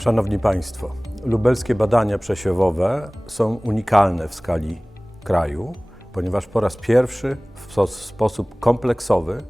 Szanowni Państwo, lubelskie badania przesiewowe są unikalne w skali kraju, ponieważ po raz pierwszy w sposób kompleksowy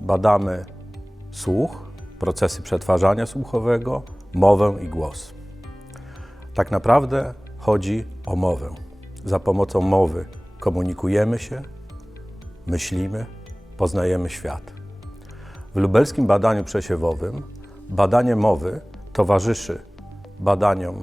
badamy słuch, procesy przetwarzania słuchowego, mowę i głos. Tak naprawdę chodzi o mowę. Za pomocą mowy komunikujemy się, myślimy, poznajemy świat. W lubelskim badaniu przesiewowym badanie mowy towarzyszy badaniom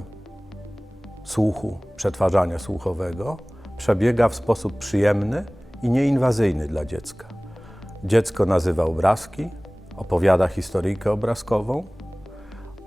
słuchu, przetwarzania słuchowego, przebiega w sposób przyjemny i nieinwazyjny dla dziecka. Dziecko nazywa obrazki, opowiada historyjkę obrazkową,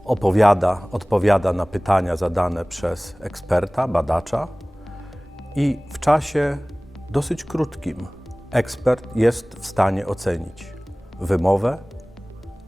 opowiada, odpowiada na pytania zadane przez eksperta, badacza i w czasie dosyć krótkim ekspert jest w stanie ocenić wymowę,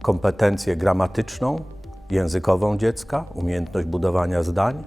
kompetencję gramatyczną, językową dziecka, umiejętność budowania zdań,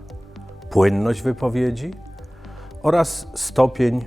płynność wypowiedzi oraz stopień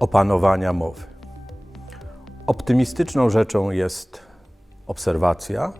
opanowania mowy. Optymistyczną rzeczą jest obserwacja,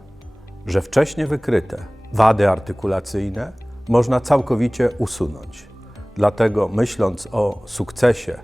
że wcześnie wykryte wady artykulacyjne można całkowicie usunąć. Dlatego myśląc o sukcesie,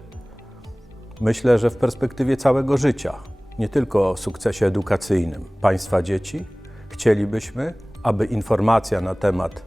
myślę, że w perspektywie całego życia, nie tylko o sukcesie edukacyjnym państwa dzieci, chcielibyśmy, aby informacja na temat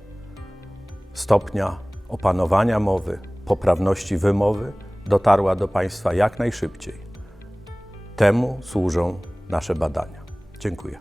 stopnia opanowania mowy, poprawności wymowy dotarła do Państwa jak najszybciej. Temu służą nasze badania. Dziękuję.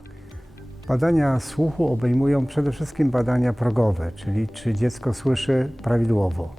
Badania słuchu obejmują przede wszystkim badania progowe, czyli czy dziecko słyszy prawidłowo.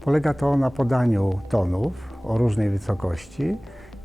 Polega to na podaniu tonów o różnej wysokości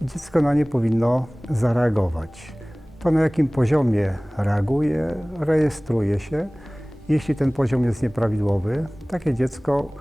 i dziecko na nie powinno zareagować. To na jakim poziomie reaguje, rejestruje się. Jeśli ten poziom jest nieprawidłowy, takie dziecko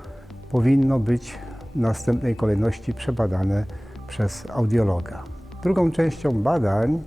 powinno być w następnej kolejności przebadane przez audiologa. Drugą częścią badań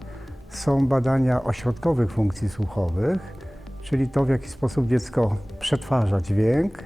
są badania ośrodkowych funkcji słuchowych, czyli to, w jaki sposób dziecko przetwarza dźwięk.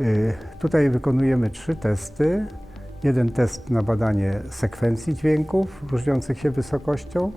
Y, Tutaj wykonujemy trzy testy. Jeden test na badanie sekwencji dźwięków różniących się wysokością,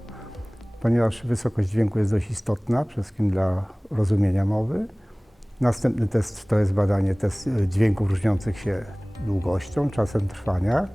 ponieważ wysokość dźwięku jest dość istotna, przede wszystkim dla rozumienia mowy. Następny test to jest badanie test y, dźwięków różniących się długością, czasem trwania.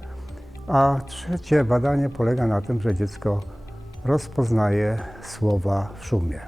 A trzecie badanie polega na tym, że dziecko rozpoznaje słowa w szumie.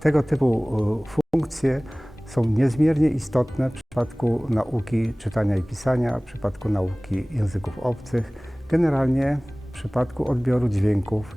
Tego typu y, funkcje są niezmiernie istotne w przypadku nauki czytania i pisania, w przypadku nauki języków obcych, generalnie w przypadku odbioru dźwięków,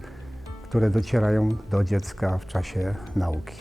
które docierają do dziecka w czasie nauki.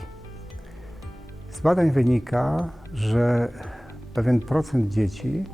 Z badań wynika, że pewien procent dzieci,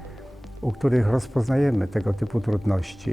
u których rozpoznajemy tego typu trudności,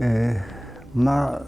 y, ma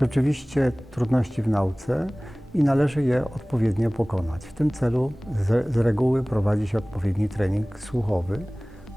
rzeczywiście trudności w nauce i należy je odpowiednio pokonać. W tym celu z, z reguły prowadzi się odpowiedni trening słuchowy,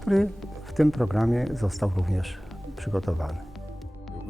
który w tym programie został również przygotowany.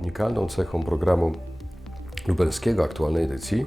Unikalną cechą programu lubelskiego aktualnej edycji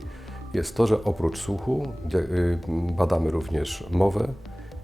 jest to, że oprócz słuchu y, badamy również mowę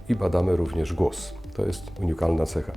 i badamy również głos. To jest unikalna cecha.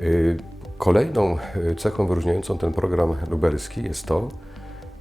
Y, Kolejną y, cechą wyróżniającą ten program lubelski jest to,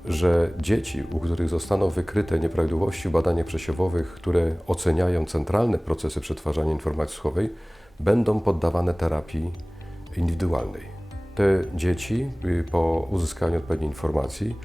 że dzieci, u których zostaną wykryte nieprawidłowości w badaniach przesiewowych, które oceniają centralne procesy przetwarzania informacji słuchowej, będą poddawane terapii indywidualnej. Te dzieci y, po uzyskaniu odpowiedniej informacji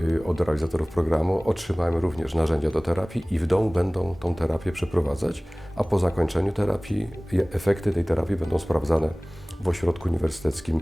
y, od realizatorów programu otrzymają również narzędzia do terapii i w domu będą tą terapię przeprowadzać, a po zakończeniu terapii efekty tej terapii będą sprawdzane w ośrodku uniwersyteckim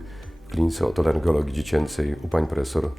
w klinice otolaryngologii dziecięcej u pani profesor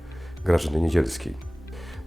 Grażyny Niedzielskiej.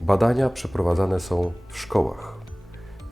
Badania przeprowadzane są w szkołach,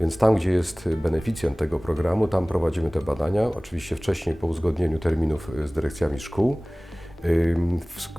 więc tam, gdzie jest beneficjent tego programu, tam prowadzimy te badania, oczywiście wcześniej po uzgodnieniu terminów y, z dyrekcjami szkół.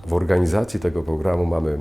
W, organizacji tego programu mamy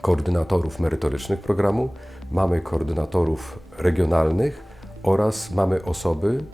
koordynatorów merytorycznych programu, mamy koordynatorów regionalnych oraz mamy osoby,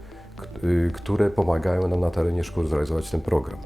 y, które pomagają nam na terenie szkół zrealizować ten program.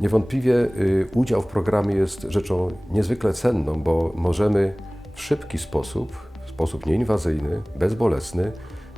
Niewątpliwie y, udział w programie jest rzeczą niezwykle cenną, bo możemy w szybki sposób, w sposób nieinwazyjny, bezbolesny,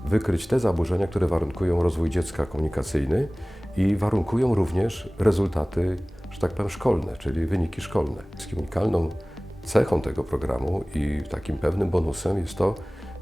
wykryć te zaburzenia, które warunkują rozwój dziecka komunikacyjny i warunkują również rezultaty, że tak powiem, szkolne, czyli wyniki szkolne. Unikalną cechą tego programu i takim pewnym bonusem jest to,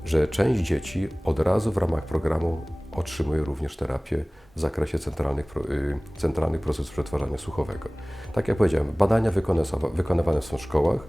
że część dzieci od razu w ramach programu otrzymuje również terapię w zakresie centralnych, y, centralnych procesów przetwarzania słuchowego. Tak jak powiedziałem, badania wykonywa- wykonywane są w szkołach.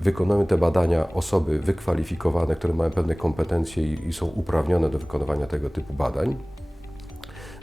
Wykonują te badania osoby wykwalifikowane, które mają pewne kompetencje i są uprawnione do wykonywania tego typu badań.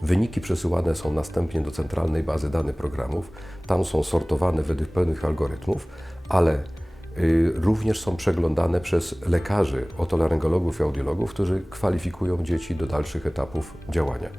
Wyniki przesyłane są następnie do centralnej bazy danych programów. Tam są sortowane według pewnych algorytmów, ale y, również są przeglądane przez lekarzy, otolaryngologów i audiologów, którzy kwalifikują dzieci do dalszych etapów działania.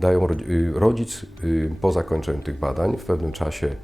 Dają y, rodzic y, po zakończeniu tych badań w pewnym czasie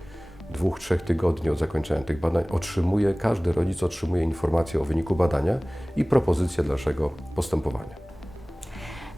dwóch, trzech tygodni od zakończenia tych badań otrzymuje, każdy rodzic otrzymuje informację o wyniku badania i propozycję dalszego postępowania.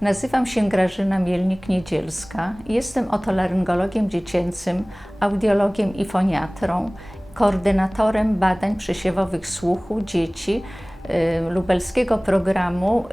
Nazywam się Grażyna Mielnik-Niedzielska. Jestem otolaryngologiem dziecięcym, audiologiem i foniatrą, koordynatorem badań przesiewowych słuchu dzieci y, lubelskiego programu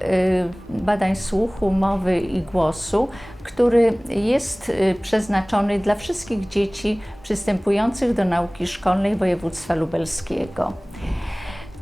y, badań słuchu, mowy i głosu, który jest y, przeznaczony dla wszystkich dzieci przystępujących do nauki szkolnej województwa lubelskiego.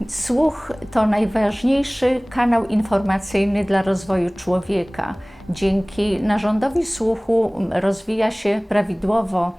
Słuch to najważniejszy kanał informacyjny dla rozwoju człowieka. Dzięki narządowi słuchu rozwija się prawidłowo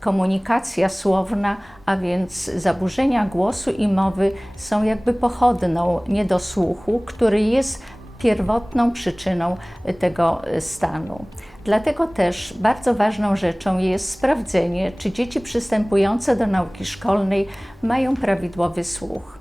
komunikacja słowna, a więc zaburzenia głosu i mowy są jakby pochodną niedosłuchu, który jest pierwotną przyczyną tego stanu. Dlatego też bardzo ważną rzeczą jest sprawdzenie, czy dzieci przystępujące do nauki szkolnej mają prawidłowy słuch.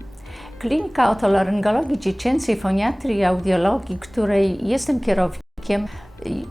Klinika otolaryngologii dziecięcej, foniatrii i audiologii, której jestem kierownikiem,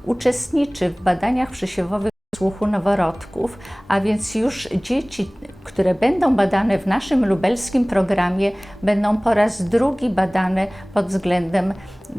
uczestniczy w badaniach przesiewowych słuchu noworodków, a więc już dzieci, które będą badane w naszym lubelskim programie, będą po raz drugi badane pod względem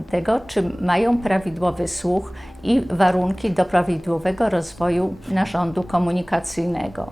tego, czy mają prawidłowy słuch i warunki do prawidłowego rozwoju narządu komunikacyjnego.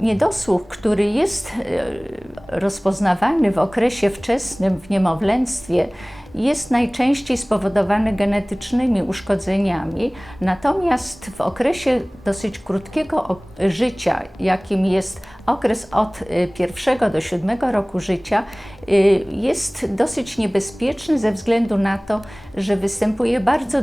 Niedosłuch, który jest e, rozpoznawany w okresie wczesnym, w niemowlęctwie, jest najczęściej spowodowany genetycznymi uszkodzeniami, natomiast w okresie dosyć krótkiego życia, jakim jest okres od y, pierwszego do siódmego roku życia, y, jest dosyć niebezpieczny ze względu na to, że występuje bardzo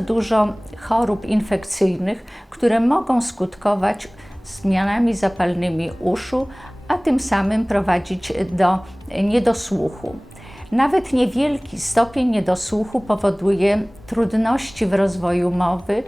dużo chorób infekcyjnych, które mogą skutkować zmianami zapalnymi uszu, a tym samym prowadzić do niedosłuchu. Nawet niewielki stopień niedosłuchu powoduje trudności w rozwoju mowy,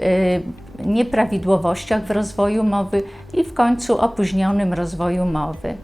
y, nieprawidłowościach w rozwoju mowy i w końcu opóźnionym rozwoju mowy.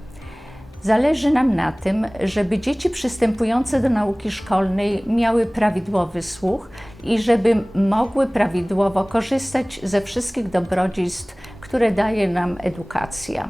Zależy nam na tym, żeby dzieci przystępujące do nauki szkolnej miały prawidłowy słuch i żeby mogły prawidłowo korzystać ze wszystkich dobrodziejstw, które daje nam edukacja.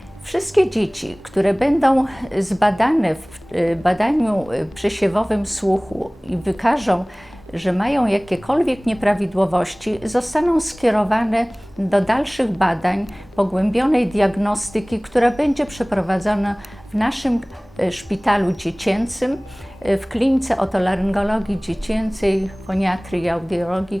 Wszystkie dzieci, które będą zbadane w y, badaniu y, przesiewowym słuchu i wykażą, że mają jakiekolwiek nieprawidłowości, zostaną skierowane do dalszych badań, pogłębionej diagnostyki, która będzie przeprowadzona w naszym y, szpitalu dziecięcym, w klinice otolaryngologii dziecięcej, foniatrii i audiologii,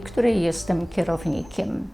której jestem kierownikiem.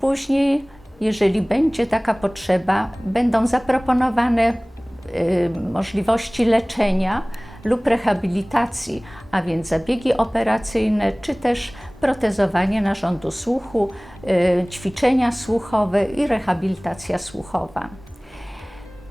Później, jeżeli będzie taka potrzeba, będą zaproponowane y, możliwości leczenia lub rehabilitacji, a więc zabiegi operacyjne, czy też protezowanie narządu słuchu, y, ćwiczenia słuchowe i rehabilitacja słuchowa.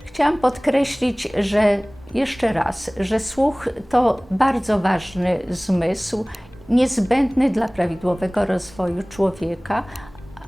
Chciałam podkreślić, że jeszcze raz, że słuch to bardzo ważny zmysł, niezbędny dla prawidłowego rozwoju człowieka,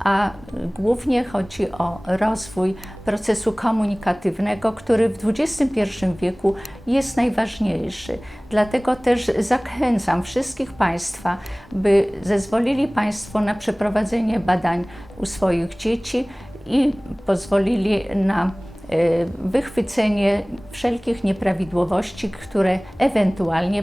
a głównie chodzi o rozwój procesu komunikatywnego, który w XXI wieku jest najważniejszy. Dlatego też zachęcam wszystkich Państwa, by zezwolili Państwo na przeprowadzenie badań u swoich dzieci i pozwolili na y, wychwycenie wszelkich nieprawidłowości, które ewentualnie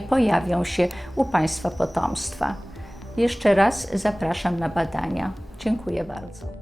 pojawią się u Państwa potomstwa. Jeszcze raz zapraszam na badania. Dziękuję bardzo.